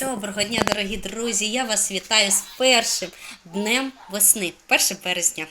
Доброго дня, дорогі друзі! Я вас вітаю з першим днем весни, 1 березня.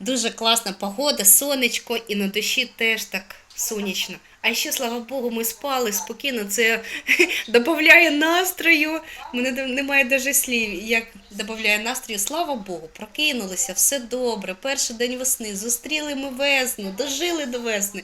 Дуже класна погода, сонечко і на душі теж так сонячно. А ще, слава Богу, ми спали спокійно. Це додає настрою. Мене немає навіть слів, як додає настрою. Слава Богу, прокинулися, все добре. Перший день весни. Зустріли ми весну, дожили до весни.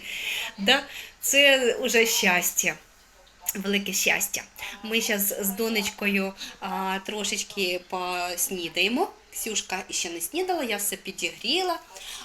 Да? Це вже щастя. Велике щастя. Ми зараз з донечкою а, трошечки поснідаємо. Ксюшка ще не снідала, я все підігріла.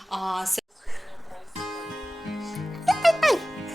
А, с-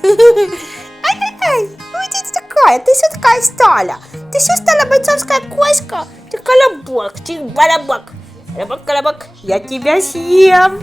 Ай, ну ты такая, ты все такая стала. Ты все стала бойцовская кошка. Ты колобок, ты балабок. Колобок, колобок, я тебя съем.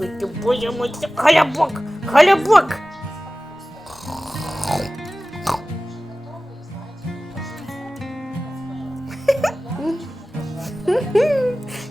Ой, ты, боже мой, ты колобок, колобок.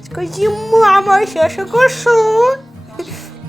Скажи, мама, сейчас укушу.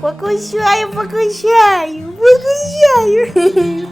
Покусаю, покусаю, покусаю.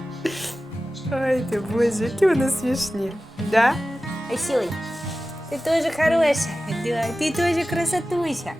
Ай ти боже, які вони смішні. Да? А силой, ты тоже хорошая, да, ты тоже красотуся.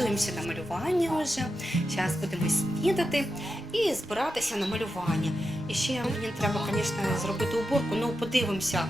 Готуємося на малювання вже. Зараз будемо снідати і збиратися на малювання. І ще мені треба, звісно, зробити уборку, ну подивимося.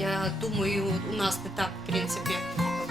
Я думаю, у нас не так, в принципі,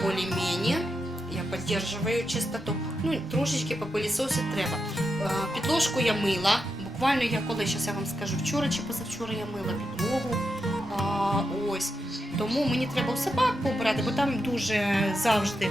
більш-менш. Я підтримую чистоту. Ну, трошечки попилісосити треба. Е, Підложку я мила. Буквально я коли зараз я вам скажу, вчора чи позавчора я мила підлогу. А, ось. Тому мені треба у собак побирати, бо там дуже завжди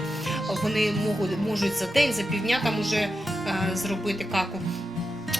вони можуть, можуть за день, за півдня там уже е, зробити каку.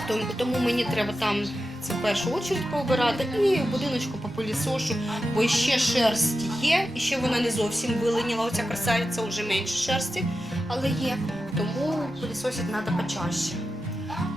Тому, тому мені треба там це в першу очередь пообирати і будиночку попилісошу, бо ще шерсть є, і ще вона не зовсім виленіла. Оця красавиця вже менше шерсті, але є. Тому пилісосити треба почаще.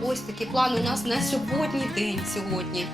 Ось такі плани у нас на сьогодні день сьогодні.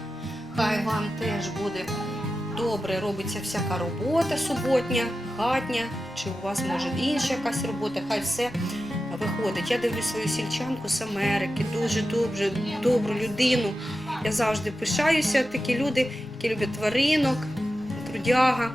Хай вам теж буде добре робиться всяка робота суботня, хатня, чи у вас може інша якась робота, хай все виходить. Я дивлюсь свою сільчанку з Америки, дуже добре, добру людину. Я завжди пишаюся, такі люди, які люблять тваринок, трудяга.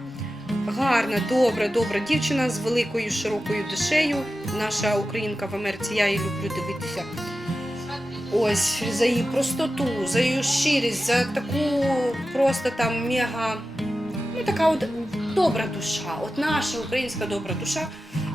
Гарна, добра, добра дівчина з великою широкою душею. Наша українка в Америці, я її люблю дивитися. Ось за її простоту, за її щирість, за таку просто там мега, ну така от добра душа. От наша українська добра душа.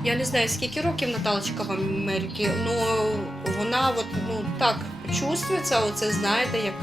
Я не знаю, скільки років Наталочка в Америці, але вона от, ну, так чувствується, оце знаєте, як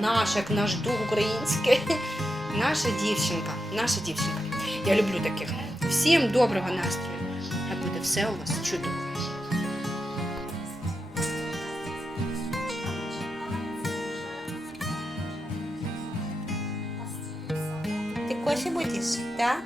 наш, як наш дух український. Наша дівчинка, наша дівчинка. Я люблю таких. Всім доброго настрою. А буде все у вас чудово. Кофе будешь, да?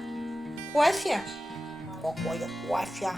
Кофе? Какое кофе?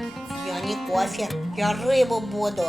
Я не кофе, я рыбу буду.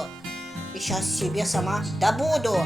И сейчас себе сама добуду.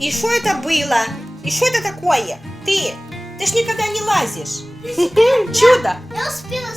И что это было? И что это такое? Ты, ты ж никогда не лазишь. Чудо. Я успела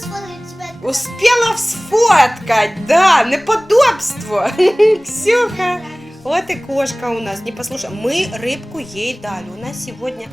Успіла сфоткать, да, неподобство. Ксюха. Вот и кошка у нас, не послушай. Мы рыбку ей дали. У нас сегодня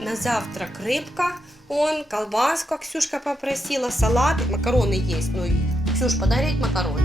на завтрак рыбка. Он, колбаска Ксюшка попросила, салат, макароны есть. Ну, Ксюш, подарить макароны.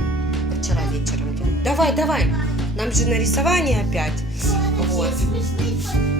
вчера вечером. Давай, давай. Нам же на рисование опять. Вот.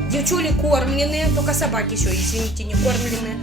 Девчули кормленные, только собаки еще, извините, не кормленные.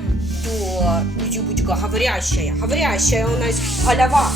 То будь-будь говорящая, говорящая у нас голова.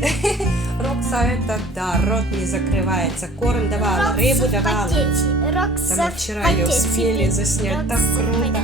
Рокса, это да, рот не закрывается. Корм давала, рыбу давала. Рокса Там вчера ее успели заснять, так круто.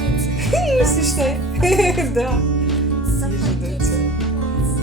Смешно. Да.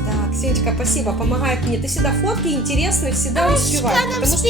Да, Ксенечка, спасибо, помогает мне. Ты всегда фотки интересные, всегда успеваешь. Потому что...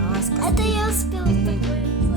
А. Это я успела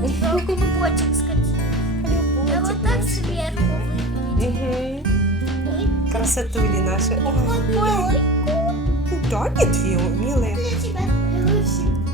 вот клубочек сказать. Я вот так Угу. Красотули наши. Ой. Да, не две, милые.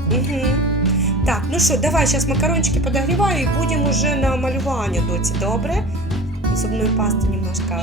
Для Угу. Так, ну що, давай зараз макарончики подогріваю і будемо уже на малювання, доці, добре? Зубную пасту немножко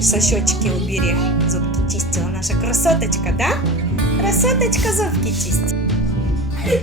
со щечки убери. Зубки чистила наша красоточка, да? Красоточка зубки чистит.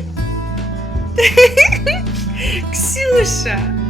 Ксюша!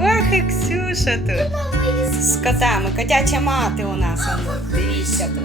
Ох, і Ксюша тут. З котами. Котяча мати у нас. Дивіться тут.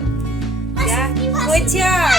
Да? Котяча.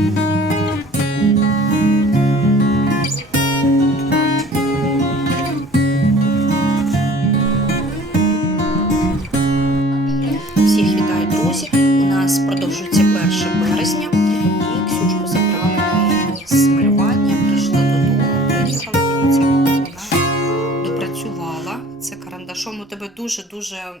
Дуже-дуже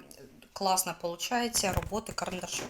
класна виходить роботи карандашом.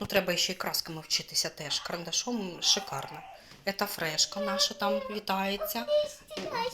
Ну, треба ще й красками вчитися теж. Карандашом шикарно. Це фрешка наша там вітається.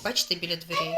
Бачите, біля двері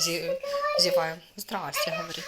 зі- зіває. Здрасте, говорить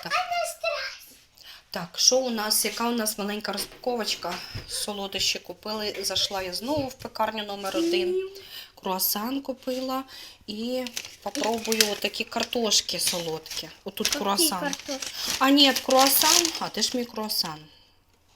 так. Що у нас? Яка у нас маленька розпаковочка? Солодощі купили. Зайшла я знову в пекарню номер один. Круасан купила і попробую такі картошки солодкі. Отут круасан. картошки? А ні, круасан. А де ж мій круасан?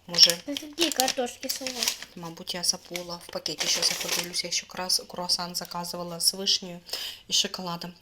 Може, Какие картошки салат? мабуть, я забула в пакеті, що я подивлюся, я ще круасан заказувала з вишнею і шоколадом.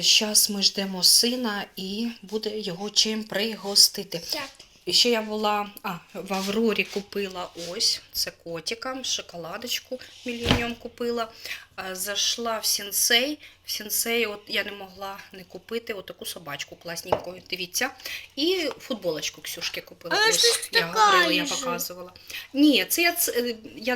Зараз ми ждемо сина і буде його чим пригостити. Так. І ще я була а, в Аврорі купила ось це котикам, шоколадочку мільйоном купила. А, Зайшла в сенсей. В сенсей от я не могла не купити отаку собачку класненьку. Дивіться. І футболочку Ксюшки купила. А, ось, щось я така говорила, я же. показувала. Ні, це я, це, я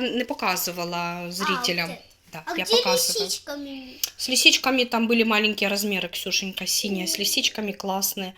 не показувала зрителям. А, Да, А я где показывала. лисичками? С лисичками там были маленькие размеры, Ксюшенька, синяя, с лисичками классные.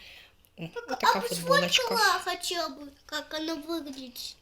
О, вот такая а футболочка. хотя бы, как она выглядит.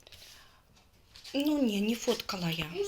Ну, не, не фоткала я. Ну.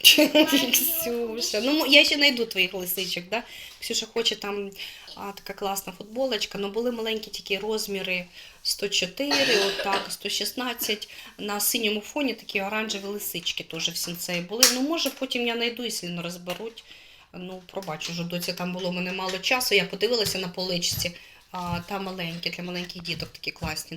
Ксюша, ну я ще найду твоїх лисичок, да? Ксюша хоче там а, така класна футболочка, але були маленькі такі розміри 104, отак, 116. На синьому фоні такі оранжеві лисички теж в сінцеї були. Ну, може, потім я знайду, якщо не розберуть. Ну, пробачу, вже доці там було в мене мало часу. Я подивилася на поличці. А, там маленькі, для маленьких діток такі класні,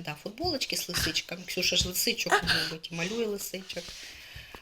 да, футболочки з лисичками. Ксюша ж лисичок любить, малює лисичок.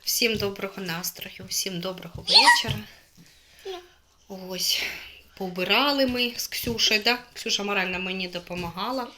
Всім доброго настрою, всім доброго вечора. Ось, побирали ми з Ксюшею, да? Ксюша морально мені допомагала.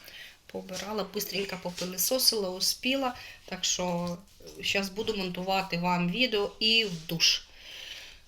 Побирала, бистренько попилисосила, успіла. Так що зараз буду монтувати вам відео і в душ.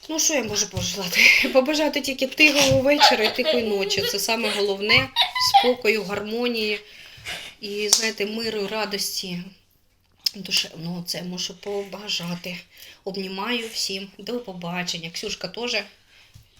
Ну, що я можу пожелати? Побажати тільки тихого вечора і тихої ночі. Це саме головне спокою, гармонії і, знаєте, миру, радості. Душевного це можу побажати. Обнімаю всім. До побачення. Ксюшка теж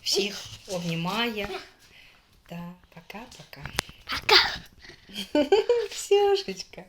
всіх обнімає. Так, пока-пока. Пока. Ксюшечка.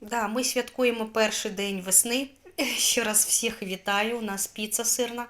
Да, ми святкуємо перший день весни. Ще раз всіх вітаю. У нас піца сирна.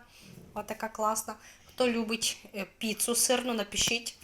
Отака класна. Хто любить е, піцу сирну, напишіть.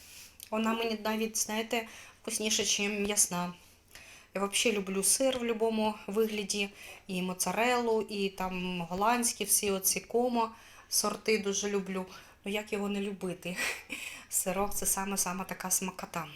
Вона мені навіть, знаєте, вкусніша, ніж м'ясна. Я взагалі люблю сир в будь-якому вигляді. І моцарелу, і там голландські всі оці комо сорти дуже люблю. Ну як його не любити? Сирок це саме-саме така смакота.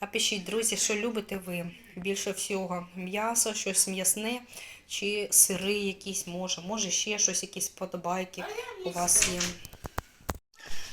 Напишіть, друзі, що любите ви більше всього м'ясо, щось м'ясне чи сири якісь може, може ще щось, якісь подобайки у вас є.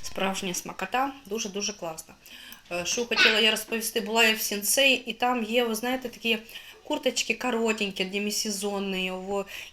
Справжня смакота, дуже-дуже класна. Е, Що хотіла я розповісти, була я в сінцей, і там є, ви знаєте, такі курточки коротенькі, демісезонні,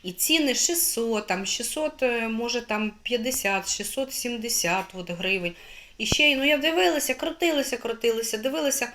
і ціни 600, там 600, е, може там 50, 670 от, гривень. І ще, ну я дивилася, крутилася, крутилася, дивилася.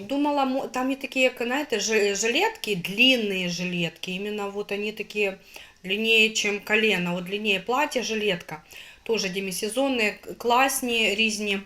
Думала, там і такі, як, знаєте, жилетки, длинные жилетки, именно вот они такие длиннее, чем колено, вот длиннее платье, жилетка, тоже демісезонні, класні, різні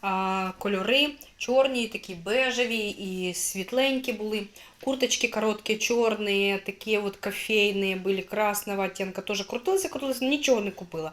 а, кольори, чорні, такі бежеві і світленькі були. Курточки короткі, чорні, такі от кофейні, були красного оттенка, теж крутилися, крутилися, нічого не купила.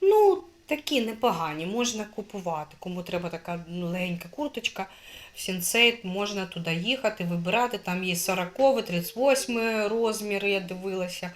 Ну, такі непогані, можна купувати. Кому треба така легенька курточка, в сінсейт можна туди їхати, вибирати. Там є 40, 38 розміри, я дивилася,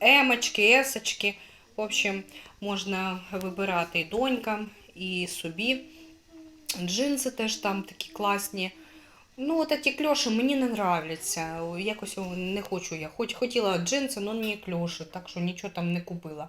емочки, есочки. В общем, можна вибирати і донькам, і собі. Джинси теж там такі класні. Ну, от ті кльоші мені не нравляться. Якось не хочу я. Хоч хотіла джинси, але не кльоші, так що нічого там не купила.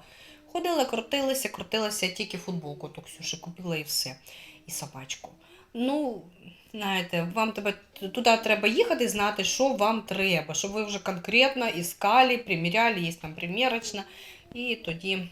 Ходила, крутилася, крутилася, тільки футболку ту Ксюші купила і все. І собачку. Ну, знаєте, вам тебе туди треба їхати знати, що вам треба, щоб ви вже конкретно іскали, приміряли, є там примірочна, і тоді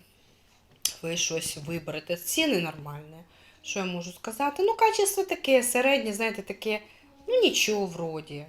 ви щось виберете. Ціни нормальні. Що я можу сказати? Ну, качество таке, середнє, знаєте, таке, ну нічого вроді.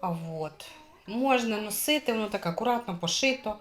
А от. Можна носити, воно так акуратно пошито.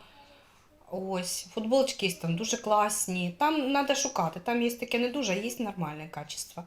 Ось, футболочки є там дуже класні. Там треба шукати. Там є таке не дуже, а є нормальне качество.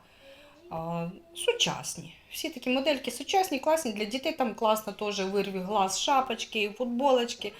Сучасні. Всі такі модельки сучасні, класні. Для дітей там класно теж вирві глаз, шапочки, футболочки.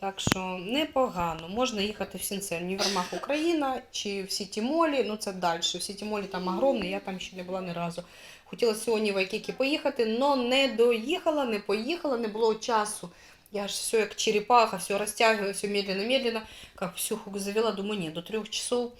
Так що непогано. Можна їхати в Сінце, Універмаг Україна чи в Сіті Молі. Ну це далі. В Сіті Молі там огромний, я там ще не була ні разу. Хотіла сьогодні в Айкікі поїхати, але не доїхала, не поїхала, не було часу. Я ж все як черепаха, все розтягую, все медленно-медленно. Как завела, думаю, нет, до трех часов.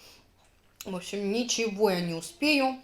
В общем, нічого я не успію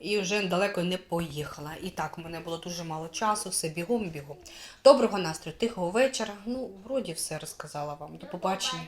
і вже далеко не поїхала. І так, у мене було дуже мало часу, все бігом бігом. Доброго настрою, тихого вечора. Ну, вроді все розказала вам. До побачення.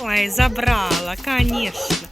Ой, забрала, конечно.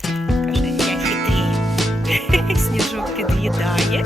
хитрію. Сніжок